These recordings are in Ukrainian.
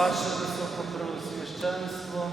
Ваше високопреосвященство,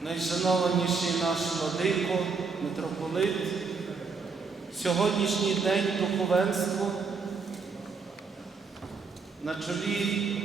найшанованіший наш владико, митрополит, сьогоднішній день духовенство на чолі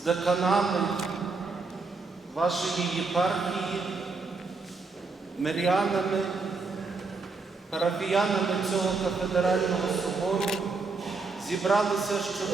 з деканами вашої єпархії, мирянами, парафіянами цього кафедрального собору зібралися, щоб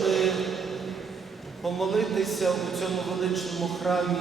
помолитися у цьому величному храмі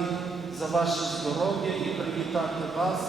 за ваше здоров'я і привітати вас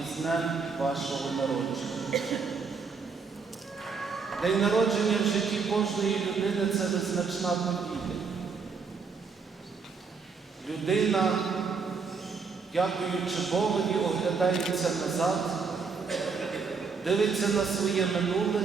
із Днем вашого народження. День народження в житті кожної людини це визначна подія. Людина, дякуючи Богові, оглядається назад, дивиться на своє минуле,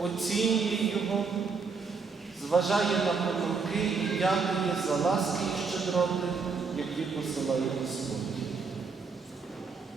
оцінює його, зважає на помилки і дякує за ласки і щедроти, які посилає Господь.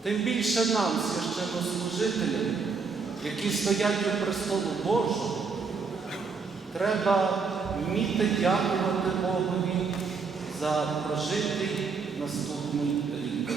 Тим більше нам, священнослужителям, які стоять у престолу Божого, треба вміти дякувати Богові за прожитий наступний рік.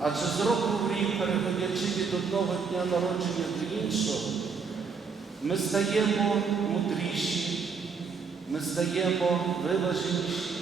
Адже з року в рік, переходячи від одного дня народження до іншого, ми стаємо мудріші, ми стаємо виваженіші,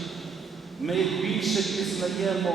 ми більше пізнаємо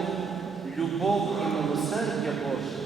любов і милосердя Боже,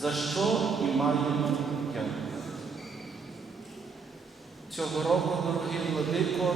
за що і маємо дякувати. Цього року, дорогі владико,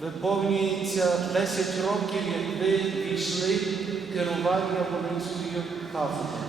виповнюється 10 років, як ви війшли керування Волинською кафедрою.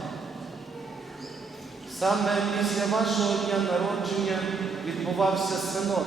Саме після вашого дня народження відбувався синод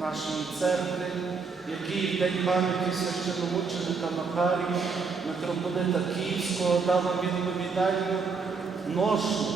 нашої церкви, який в день пам'яті священомученика Макарія, митрополита Київського, дав вам відповідальну ношу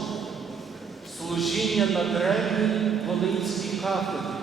служіння на древній Волинській кафедрі,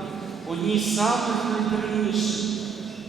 одній з самих найдревніших,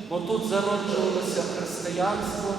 бо тут зароджувалося християнство,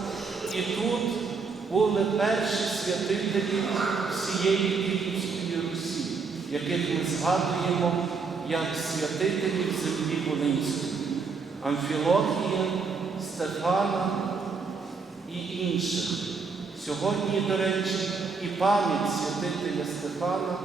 і тут були перші святителі всієї Русі, яких ми згадуємо як святителів землі Волинської, Амфілохія, Стефана і інших. Сьогодні, до речі, і пам'ять святителя Стефана,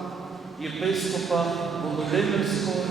єпископа Володимирського,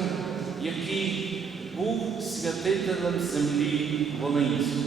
який був святителем землі Волинської.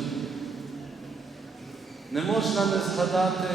Не можна не згадати,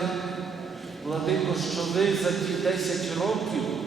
Владико, що ви за ті 10 років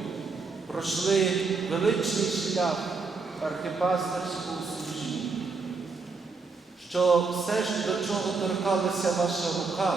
пройшли величний шлях архипастерського служіння, що все, до чого торкалася ваша рука,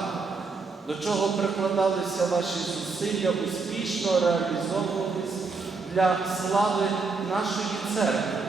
до чого прикладалися ваші зусилля, успішно реалізовувались для слави нашої церкви,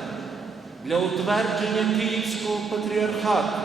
для утвердження Київського патріархату,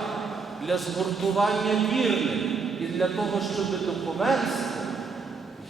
для згуртування вірних і для того, щоб духовенство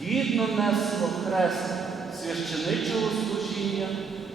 гідно несло хрест священичого служіння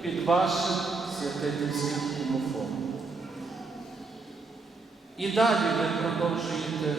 під вашим святительським умофоном. І далі ви продовжуєте,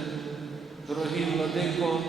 дорогі владико,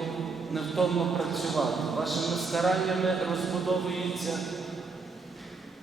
невтомно працювати. Вашими стараннями розбудовується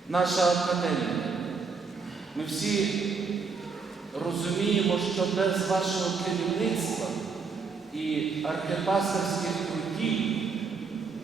наша академія. Ми всі розуміємо, що без вашого керівництва і архипастерських трудів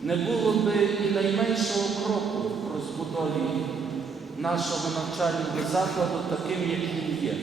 не було би і найменшого кроку в розбудові нашого навчального закладу таким, як він є.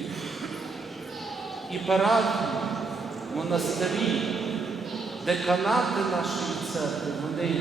І парафії, монастирі, деканати нашої церкви, вони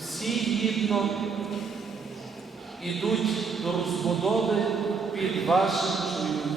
всі гідно йдуть до розбудови під вашим чуйним.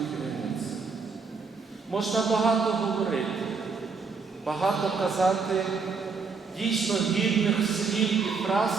Можна багато говорити, багато казати дійсно гідних слів і фраз,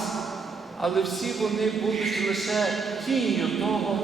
але всі вони будуть лише тінню того,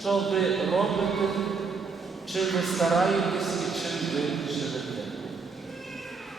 що ви робите, чим ви стараєтесь і чим ви живете.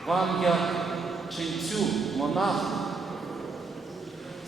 Вам, як ченцю, монаху,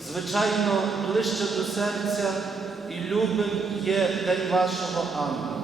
звичайно, ближче до серця і любим є День вашого ангела.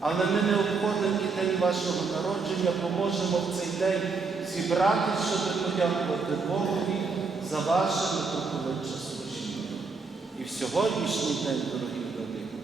Але ми не обходимо і день вашого народження, поможемо в цей день зібратися, щоб подякувати Богові за ваше митрополитче служіння. І в сьогоднішній день, дорогі владики,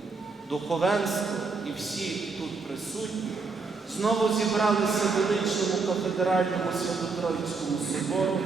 духовенство і всі тут присутні знову зібралися в величному кафедральному Свято-Троїцькому собору,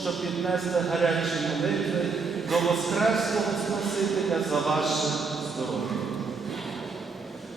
щоб піднести гарячі молитви до Воскреслого Спасителя за ваше здоров'я.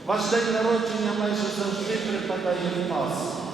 Ваш день народження майже завжди припадає в Пасху.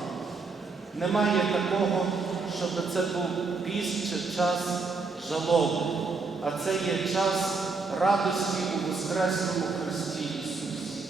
Немає такого, щоб це був піст чи час жалоби, а це є час радості у Воскресному Христі Ісусі.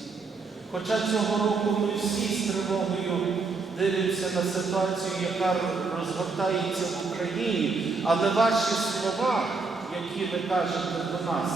Хоча цього року ми всі з тривогою дивимося на ситуацію, яка розгортається в Україні, але ваші слова, які ви кажете до нас,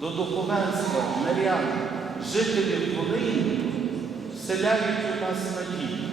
до духовенства, мирян, жителів Волині, вселяють у нас надію.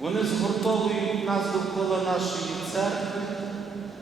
Вони згуртовують нас довкола нашої церкви,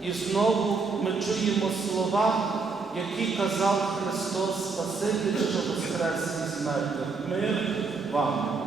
і знову ми чуємо слова, які казав Христос Спаситель, що воскрес із мертвих. Мир вам.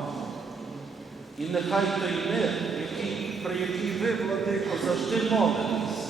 І нехай той мир, який, про який ви, владико, завжди молитесь,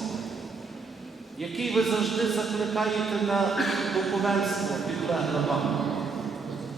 який ви завжди закликаєте на духовенство підлегле вам,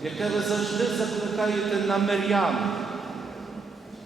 яке ви завжди закликаєте на мирян,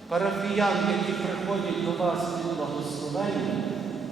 парафіян, які приходять до вас під благословення,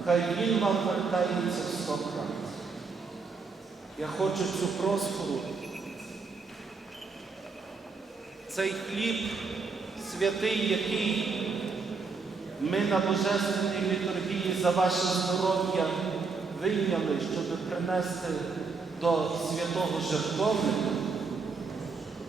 хай він вам вертається сто крат. Я хочу цю просфору, цей хліб святий, який ми на Божественній літургії за ваше здоров'я вийняли, щоб принести до святого жертовника,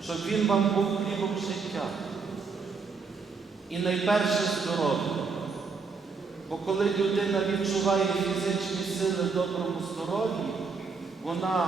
щоб він вам був хлібом життя. І найперше здоров'я. Бо коли людина відчуває фізичні сили в доброму здоров'ї, вона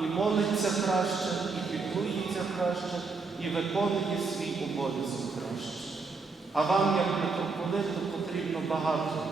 і молиться краще, і піклується краще, і виконує свій обов'язок краще. А вам, як митрополиту, потрібно багато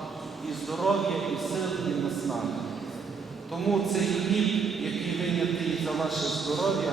і здоров'я, і сил, і наснаги. Тому цей хліб, який винятий за ваше здоров'я,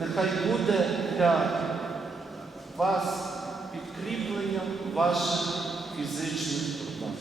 нехай буде для вас підкріпленням ваших фізичних трудах.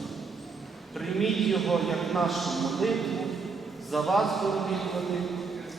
Прийміть його як нашу молитву за вас, вони,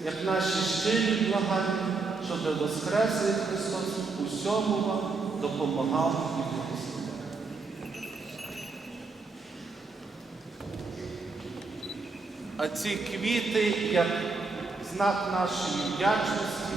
як наші щирі благання, щоб Воскреслий Христос усьому вам допомагав і благословив. А ці квіти як знак нашої вдячності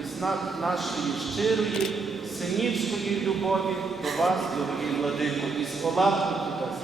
і знак нашої щирої, синівської любові до вас, дорогі владико, і з до вас.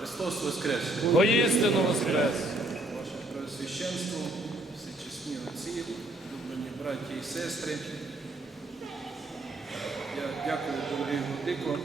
Христос Воскрес! Воістину воскрес! Ваше Преосвященство, всечесні отці, люблені браті і сестри. Я дякую, дорогий Владико,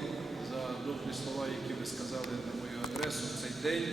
за добрі слова, які ви сказали на мою адресу в цей день.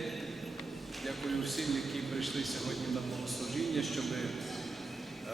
Дякую всім, які прийшли сьогодні на богослужіння, щоб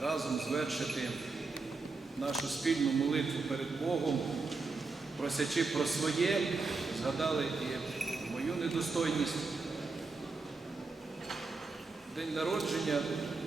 разом звершити нашу спільну молитву перед Богом, просячи про своє, згадали і мою недостойність. День народження,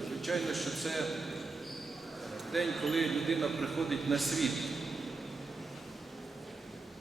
звичайно, що це день, коли людина приходить на світ.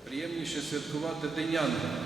Приємніше святкувати День Ангела,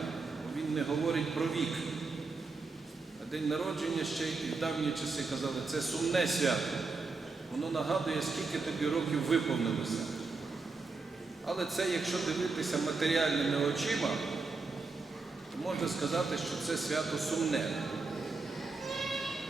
бо він не говорить про вік. А день народження ще й в давні часи казали, це сумне свято. Воно нагадує, скільки тобі років виповнилося. Але це, якщо дивитися матеріальними очима, то можна сказати, що це свято сумне.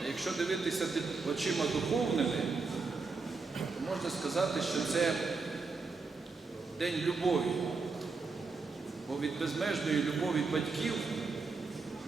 А якщо дивитися очима духовними, то можна сказати, що це день любові. Бо від безмежної любові батьків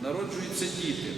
народжуються діти.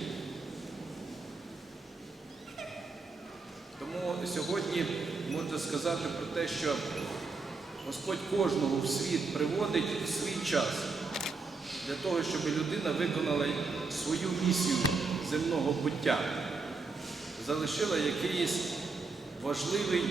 Тому сьогодні можна сказати про те, що Господь кожного в світ приводить в свій час для того, щоб людина виконала свою місію земного буття, залишила якийсь важливий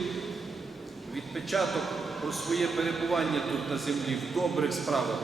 відпечаток про своє перебування тут на землі в добрих справах,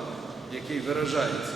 який виражається.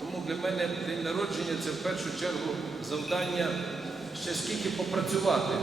Тому для мене день народження це в першу чергу завдання ще скільки попрацювати,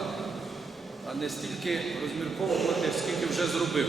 а не стільки розмірковувати, скільки вже зробив.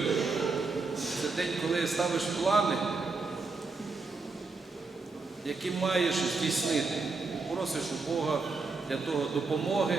Це день, коли ставиш плани, які маєш здійснити. Просиш у Бога для того допомоги,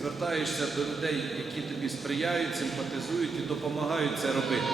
звертаєшся до людей, які тобі сприяють, симпатизують і допомагають це робити.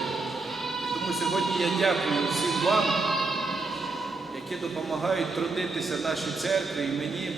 Тому сьогодні я дякую всім вам, які допомагають трудитися нашій церкві і мені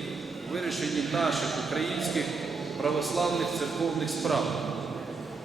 в вирішенні наших українських православних церковних справ.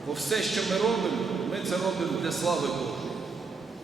Бо все, що ми робимо, ми це робимо для слави Божої.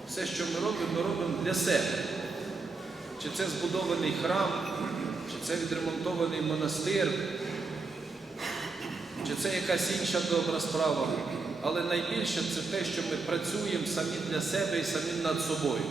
Все, що ми робимо, ми робимо для себе. Чи це збудований храм, чи це відремонтований монастир, чи це якась інша добра справа. Але найбільше це те, що ми працюємо самі для себе і самі над собою.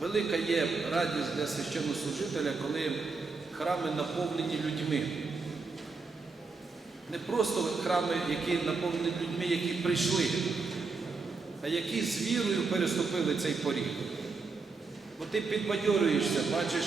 Велика є радість для священнослужителя, коли храми наповнені людьми. Не просто храми, які наповнені людьми, які прийшли, а які з вірою переступили цей поріг. Бо ти підбадьорюєшся, бачиш,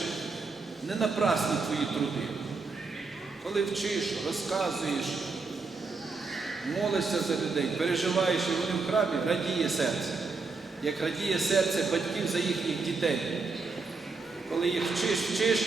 не напрасні твої труди. Коли вчиш, розказуєш, молишся за людей, переживаєш, і вони в храмі, радіє серце. Як радіє серце батьків за їхніх дітей. Коли їх вчиш, вчиш,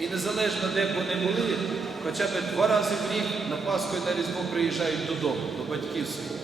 і незалежно де б вони були, хоча б два рази в рік на Пасху і на Різдво приїжджають додому, до батьків своїх.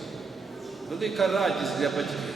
Велика радість для батьків.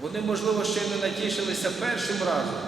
Вони, можливо, ще не натішилися першим разом,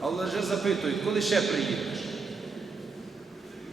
але вже запитують, коли ще приїдеш.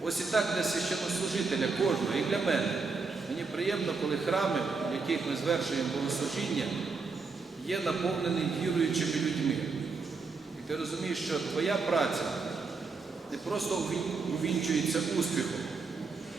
Ось і так для священнослужителя кожного, і для мене. Мені приємно, коли храми, в яких ми звершуємо богослужіння, є наповнені віруючими людьми. І ти розумієш, що твоя праця не просто увінчується успіхом,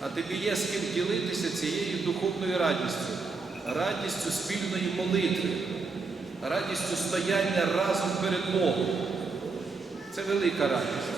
а тобі є з ким ділитися цією духовною радістю, радістю спільної молитви, радістю стояння разом перед Богом. Це велика радість.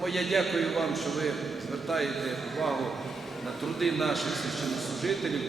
Тому я дякую вам, що ви звертаєте увагу на труди наших священнослужителів,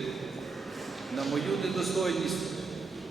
на мою недостойність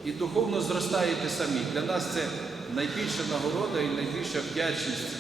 і духовно зростаєте самі. Для нас це найбільша нагорода і найбільша вдячність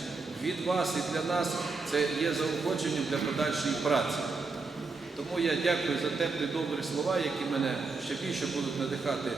від вас і для нас це є заохоченням для подальшої праці. Тому я дякую за теплі добрі слова, які мене ще більше будуть надихати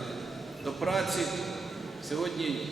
до праці. Сьогодні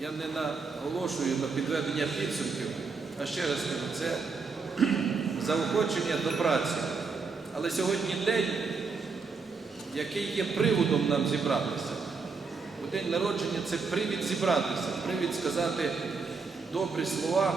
я не наголошую на підведення підсумків, а ще раз кажу, це заохочення до праці. Але сьогодні день, який є приводом нам зібратися. Бо день народження це привід зібратися, привід сказати добрі слова,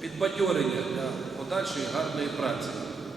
підбадьорення для подальшої гарної праці.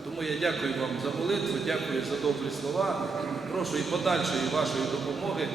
Тому я дякую вам за молитву, дякую за добрі слова. Прошу і подальшої вашої допомоги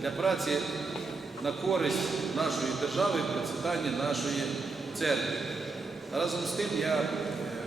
для праці на користь нашої держави, процвітання нашої церкви. Разом з тим я е,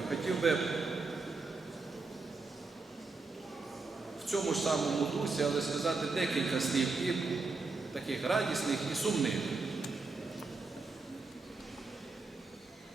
хотів би в цьому ж самому дусі, але сказати декілька слів і таких радісних і сумних.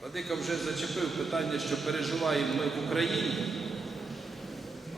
Владика вже зачепив питання, що переживаємо ми в Україні,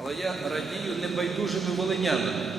але я радію небайдужими волинянами,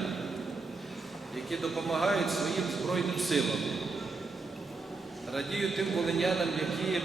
які допомагають своїм Збройним силам. Радію тим волинянам, які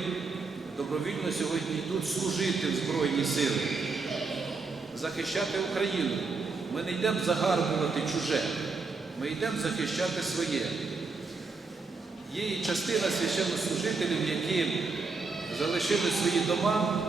добровільно сьогодні йдуть служити в Збройні сили, захищати Україну. Ми не йдемо загарбувати чуже, ми йдемо захищати своє. Є і частина священнослужителів, які залишили свої дома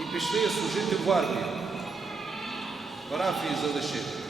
і пішли служити в армію. Парафії залишили.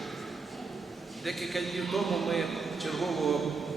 Декілька днів тому ми чергово е,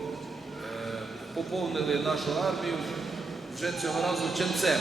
поповнили нашу армію вже цього разу ченцем.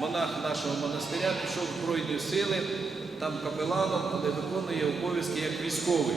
Монах нашого монастиря пішов в Збройні сили, там капеланом, але виконує обов'язки як військовий.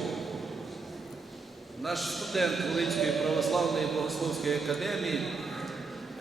Наш студент Волинської православної богословської академії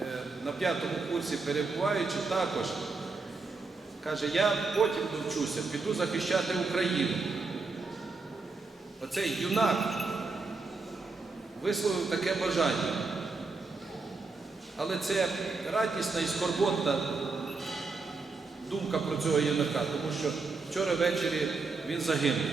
е, на п'ятому курсі перебуваючи також каже, я потім довчуся, піду захищати Україну. Оцей юнак висловив таке бажання. Але це радісна і скорботна думка про цього юнака, тому що вчора ввечері він загинув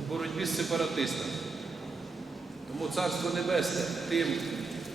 у боротьбі з сепаратистами. Тому Царство Небесне тим,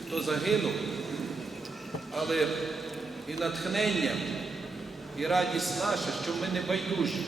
хто загинув, але і натхнення, і радість наша, що ми не байдужі.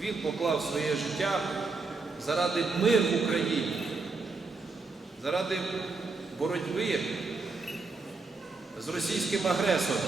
Він поклав своє життя заради миру в Україні, заради боротьби з російським агресором.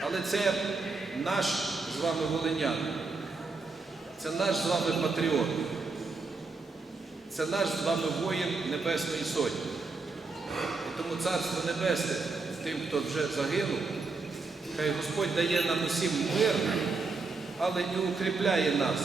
Але це наш з вами волинян, це наш з вами патріот, це наш з вами воїн Небесної Сотні. І тому Царство Небесне тим, хто вже загинув, хай Господь дає нам усім мир, але і укріпляє нас,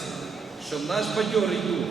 щоб наш бадьорий дух,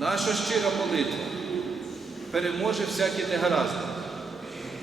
наша щира молитва переможе всякі негаразди.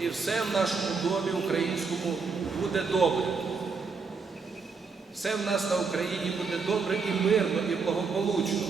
І все в нашому домі українському буде добре. Все в нас на Україні буде добре і мирно, і благополучно.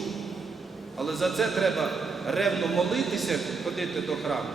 Але за це треба ревно молитися, ходити до храму,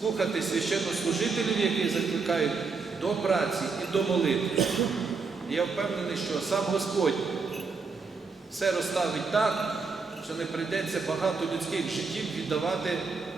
слухати священнослужителів, які закликають до праці і до молитви. Я впевнений, що сам Господь все розставить так, що не прийдеться багато людських життів віддавати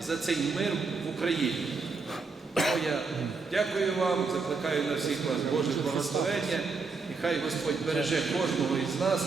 за цей мир в Україні. Тому я дякую вам, закликаю на всіх вас Боже благословення, і хай Господь береже кожного із нас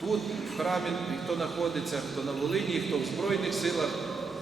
тут, в храмі, хто знаходиться, хто на Волині, хто в Збройних силах,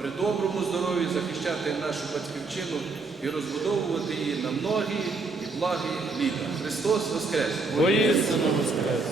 при доброму здоров'ї захищати нашу батьківщину і розбудовувати її на многі і благі літа. Христос Воскрес! Воістину воскрес!